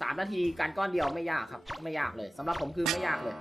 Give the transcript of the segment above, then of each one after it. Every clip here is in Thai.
สามนาทีการก้อนเดียวไม่ยากครับ ไม่ยากเลยสำหรับผมคือไม่ยากเลย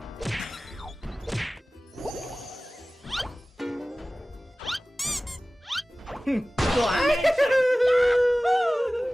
สวย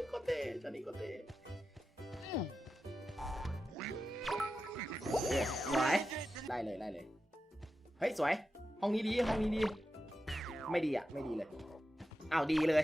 โคเท่จอนี่โคเท่เอ๊ะสวยได้เลยได้เลย เฮ้ย สวย ห้องนี้ดี ห้องนี้ดี ไม่ดีอะ ไม่ดีเลยอ้าวดีเลย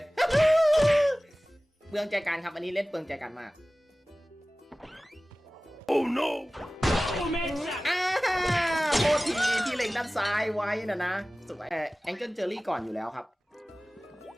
เปลืองใจกันครับ อันนี้เล่นเปลืองใจกันมาก Oh no! อ้าโทษทีที่เล็งด้านซ้ายไว้นะนะสวยแองเกิลเจอรี่ก่อนอยู่แล้วครับ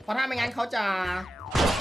เพราะถ้าไม่งั้นเขาจะ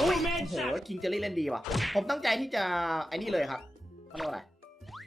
อุ้ยโอ้โหคิงเจอรี่เล่นดีว่ะ ผมตั้งใจที่จะไอ้นี่เลยครับเขาเรียกว่าอะไร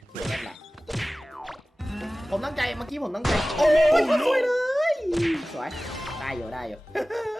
เขียนอะไรผมตั้งใจเมื่อกี้ผมตั้งใจ โอ้ยสวยเลย สวย ได้อยู่ได้อยู่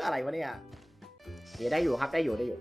อะไรวะเนี่ยเดี๋ยวได้อยู่ครับได้อยู่ได้อยู่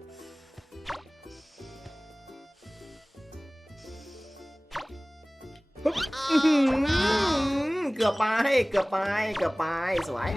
เกือบไปเกือบไปเกือบไปสวย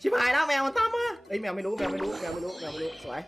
ชิบหายแล้วแมวมันตามมาเอ้ยแมวไม่รู้แมวไม่รู้แมวไม่รู้แมวไม่รู้สวย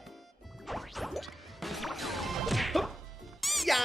ยา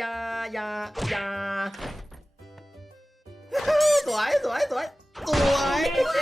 ยายายาสวยสวยสวยสวยสว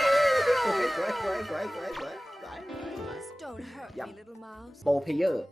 ยสวยสวยสวยสวยสวยย Just don't hurt Yep. me, little mouse. โปรเพเยอร์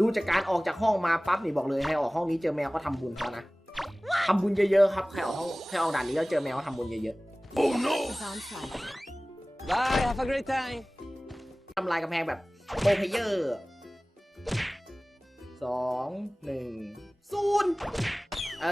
ดูจากการออกจากห้องมาปั๊บนี่บอกเลยให้ออกห้องนี้เจอแมวก็ทำบุญเขานะ ทำบุญเยอะๆครับใครออกห้องใครออกด่านนี้แล้วเจอแมวก็ทำบุญเยอะ Oh no! Is on site. Bye, have a great time. ๆทำลายกำแพงแบบโปรเพเยอร์สองหนึ่งศูนย์เอ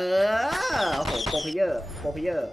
อโอ้โหโปรเพเยอร์โปรเพเยอร์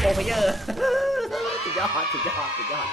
โปรเพเยอร์สุดยอดสุดยอดสุดยอด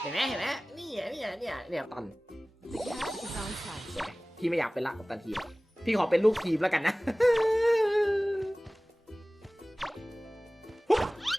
เห็นไหมเห็นไหมนี่เนี่ยเนี่ยเนี่ยตอน The cat is on site. พี่ไม่อยากเป็นละกับตันทีม พี่ขอเป็นลูกทีมแล้วกันนะ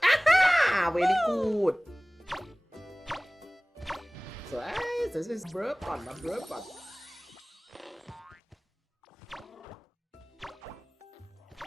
อ่าเวลี่กูดสวยสวยสวยเบิร์ฟก่อนนะเบิร์ฟก่อน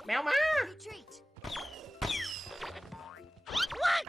แมวมา Retreat.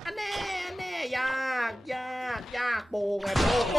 อันแน่อันแน่ยากยากยากโปไงโปโป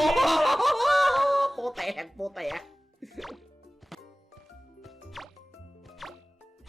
โปแตกโปแตก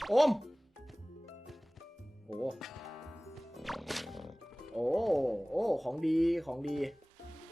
โอม โอ้โอ้โอ้ของดีของดี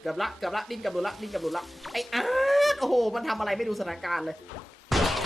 เกือบละเกือบละดิ้นกับดุละดิ้นกับดุละไออาร์ตโอ้โห มันทำอะไรไม่ดูสถานการณ์เลย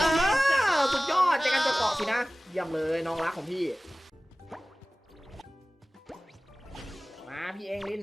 อ้าวสุดยอดใจกันจะเกาะสินะเยี่ยมเลยน้องรักของพี่ มาพี่เองลิน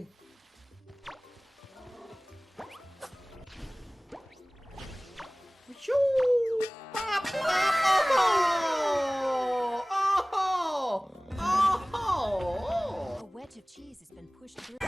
cheese has been pushed through.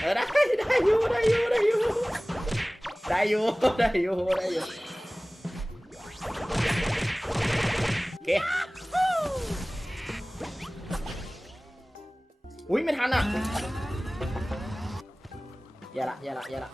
เออได้ได้อยู่ได้อยู่ได้อยู่ได้อยู่ได้อยู่ได้อยู่โอเคอุ้ยไม่ทันอะแย่ละแย่ละแย่ละ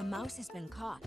A mouse has been caught.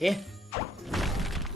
เฮ้ย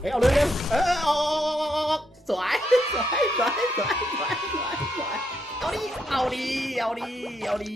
เฮ้ยเอาเร็วเร็วเออเออเอาเอาเอาเอาเอาสวยสวยสวยสวยสวยสวยสวยเอาดิเอาดิเอาดิเอาดิ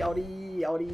เอาดิเอาดิ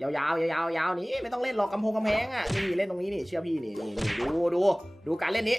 ยาวยาวยาวยาวนี่ไม่ต้องเล่นหรอกกำพงกำแพงอะนี่เล่นตรงนี้นี่เชื่อพี่นี่นี่นี่ดูดูดูการเล่นนี้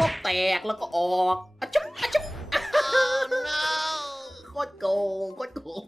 ปุ๊บแตกแล้วก็ออกอะจุ๊บอะจุ๊บโคตรโกงโคตรโกง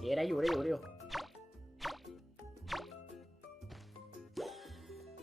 เย้ได้อยู่ได้อยู่ได้อยู่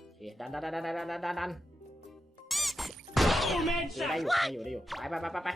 โอเคดันดันดันดันดันดันดันดันได้อยู่ได้อยู่ได้อยู่ไปไปไปไปไป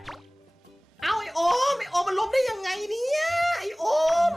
เอาไอโอมไอโอมมันล้มได้ยังไงเนี่ยไอโอม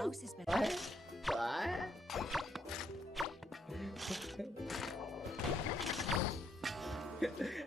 ไปไป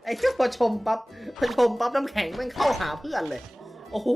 ไอ้เจ้าพอชมปั๊บพอชมปั๊บน้ำแข็งมันเข้าหาเพื่อนเลย โอ้โห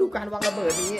ดูการวางระเบิดนี้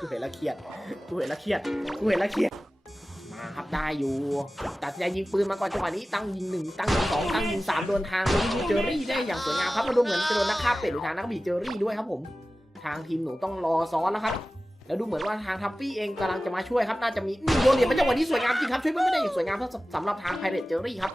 กูเห็นล้วเครียด กูเห็นล้วเครียด กูเห็นล้วเครียด มาครับได้อยู่ ตัดสินใจยิงปืนมาก่อนจังหวะนี้ตั้งยิงหนึ่งตั้งยิงสองตั้งยิงสามโดนทางลูกเจอรี่ได้อย่างสวยงามครับแล้วดูเหมือนจะโดนนักฆ่าเป็ดหรือทางนักบีเจอรี่ด้วยครับผม ทางทีมหนูต้องรอซ้อนแล้วครับแล้วดูเหมือนว่าทางทัฟฟี่เองกำลังจะมาช่วยครับ น่าจะมีนี่โยนเหรียญมาจังหวะนี้สวยงามจริงครับ ช่วยเพื่อนไม่ได้อย่างสวยงามสำหรับทางไพเรตเจอรี่ครับ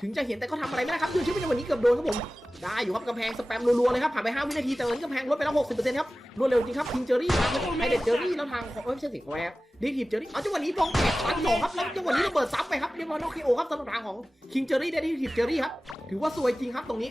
ถึงจะเห็นแต่ก็ทำอะไรไม่ได้ครับยูชิปในวันนี้เกือบโดนครับผม ได้อยู่ครับกำแพงสแปมรัวๆเลยครับผ่านไป 5 วินาทีแต่ตอนนี้กำแพงลดไปแล้ว60%ครับรวดเร็วจริงครับคิงเจอรี่มาไอเดดเจอรี่แล้วทางของไม่ใช่สิแวร์ดีทีฟเจอรี่เอาจังหวะนี้บองแตกฟันสองครับแล้วจังหวะนี้ระเบิดซับไปครับเรียบร้อยนอกเคโอครับสำหรับทางของคิงเจอรี่ได้ดีทีฟเจอรี่ครับถือว่าสวยจริงครับตรงนี้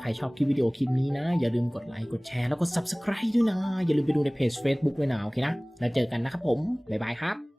ใครชอบคลิปวิดีโอคลิปนี้นะ อย่าลืมกดไลค์กดแชร์แล้วก็ subscribe ด้วยนะ อย่าลืมไปดูในเพจ Facebook ด้วยนะโอเคนะ แล้วเจอกันนะครับผม บ๊ายบายครับ